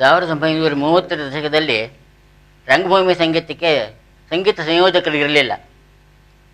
ಸಾವಿರದ ಒಂಬೈನೂರ ಮೂವತ್ತರ ದಶಕದಲ್ಲಿ ರಂಗಭೂಮಿ ಸಂಗೀತಕ್ಕೆ ಸಂಗೀತ ಸಂಯೋಜಕರು ಇರಲಿಲ್ಲ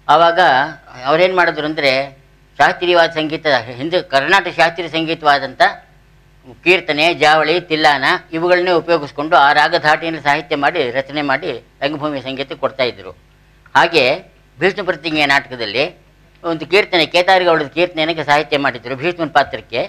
ಆವಾಗ ಅವರೇನು ಮಾಡಿದ್ರು ಅಂದರೆ ಶಾಸ್ತ್ರೀಯವಾದ ಸಂಗೀತ, ಹಿಂದೆ ಕರ್ನಾಟಕ ಶಾಸ್ತ್ರೀಯ ಸಂಗೀತವಾದಂಥ ಕೀರ್ತನೆ, ಜಾವಳಿ, ತಿಲ್ಲಾನ ಇವುಗಳನ್ನೇ ಉಪಯೋಗಿಸ್ಕೊಂಡು ಆ ರಾಗಧಾಟಿಯನ್ನು ಸಾಹಿತ್ಯ ಮಾಡಿ, ರಚನೆ ಮಾಡಿ ರಂಗಭೂಮಿ ಸಂಗೀತ ಕೊಡ್ತಾಯಿದ್ರು ಹಾಗೆ ಭೀಷ್ಮ ಪ್ರತಿಜ್ಞೆ ನಾಟಕದಲ್ಲಿ ಒಂದು ಕೀರ್ತನೆ ಕೇತಾರಿಗೌಡದ ಕೀರ್ತನೆಗೆ ಸಾಹಿತ್ಯ ಮಾಡಿದ್ರು ಭೀಷ್ಮನ ಪಾತ್ರಕ್ಕೆ.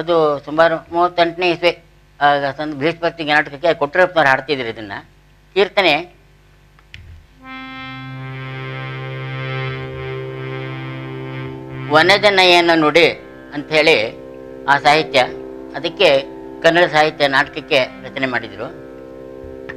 ಅದು ಸುಮಾರು ಮೂವತ್ತೆಂಟನೇ ಇಸ್ವೆ ಪ್ರತಿಜ್ಞೆ ನಾಟಕಕ್ಕೆ ಕೊಟ್ಟರಪ್ಪನವ್ರು ಹಾಡ್ತಿದ್ರು ಇದನ್ನ. ಕೀರ್ತನೆ. ವನದ ನಯನ ನುಡಿ ಅಂಥೇಳಿ ಆ ಸಾಹಿತ್ಯ. ಅದಕ್ಕೆ ಕನ್ನಡ ಸಾಹಿತ್ಯ ನಾಟಕಕ್ಕೆ ರಚನೆ ಮಾಡಿದರು.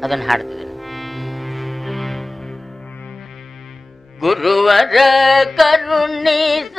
ಅದನ್ನು ಹಾಡ್ತಿದ್ದೇನೆ ಗುರುವರ ಕರುಣಿಸ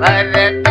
ഭരത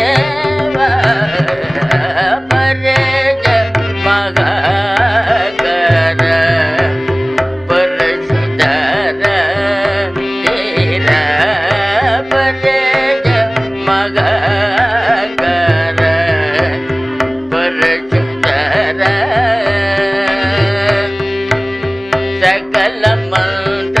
மன்ற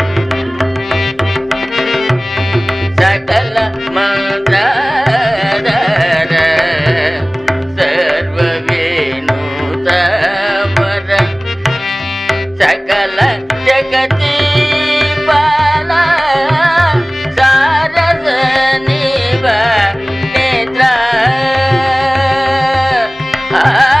Yeah.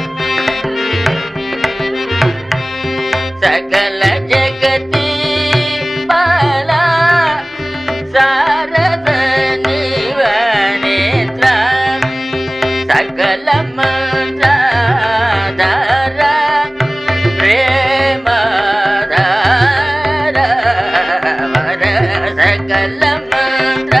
సకల మంత్రాధర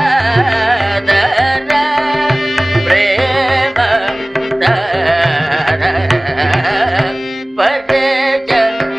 ప్రేమ పరే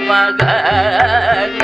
మగర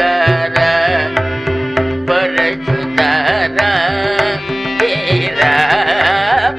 పరచుతర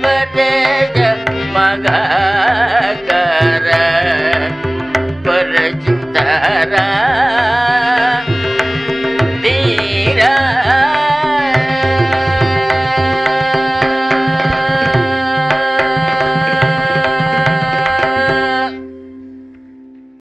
పరే మగర పరచుతరా